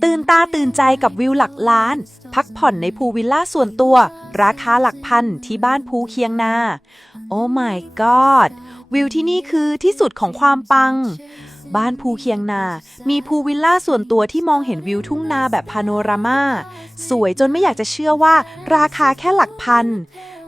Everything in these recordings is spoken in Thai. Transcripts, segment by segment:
ตื่นตาตื่นใจกับวิวหลักล้าน พักผ่อนในพูวิลล่าส่วนตัว ราคาหลักพันที่บ้านภูเคียงนา โอ้ my god วิวที่นี่คือที่สุดของความปัง บ้านภูเคียงนา มีพูวิลล่าส่วนตัวที่มองเห็นวิวทุ่งนาแบบพาโนรามา สวยจนไม่อยากจะเชื่อว่าราคาแค่หลักพัน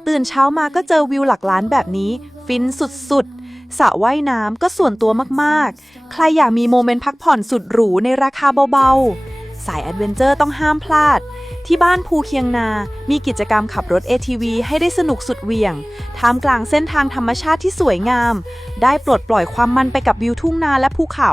ตื่นเช้ามาก็เจอวิวหลักล้านแบบนี้ ฟินสุดๆสระว่ายน้ำก็ส่วนตัวมาก ๆ ใครอยากมีโมเมนต์พักผ่อนสุดหรูในราคาเบา ๆ สายแอดเวนเจอร์ต้องห้ามพลาด ที่บ้านภูเคียงนา มีกิจกรรมขับรถ ATV ให้ได้สนุกสุดเวียง ท่ามกลางเส้นทางธรรมชาติที่สวยงาม ได้ปลดปล่อยความมันไปกับวิวทุ่งนาและภูเขา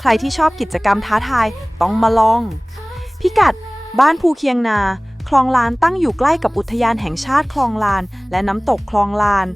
ใครที่ชอบกิจกรรมท้าทายต้องมาลอง พิกัด บ้านภูเคียงนาคลองลานตั้งอยู่ใกล้กับอุทยานแห่งชาติคลองลาน และน้ำตกคลองลาน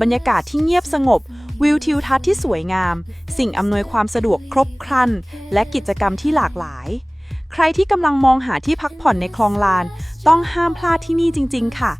บรรยากาศที่เงียบสงบ วิวทิวทัศน์ที่สวยงาม สิ่งอำนวยความสะดวกครบครัน และกิจกรรมที่หลากหลาย ใครที่กำลังมองหาที่พักผ่อนในคลองลาน ต้องห้ามพลาดที่นี่จริง ๆ ค่ะ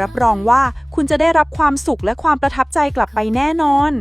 รับรองว่าคุณจะได้รับความสุขและความประทับใจกลับไปแน่นอน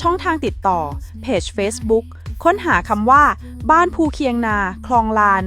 ช่องทางติดต่อ เพจ Facebook ค้นหาคำว่า บ้านภูเคียงนา คลองลาน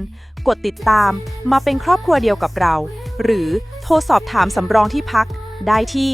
กดติดตามมาเป็นครอบครัวเดียวกับเรา หรือโทรสอบถามสำรองที่พัก ได้ที่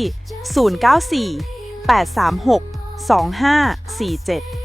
094 836 2547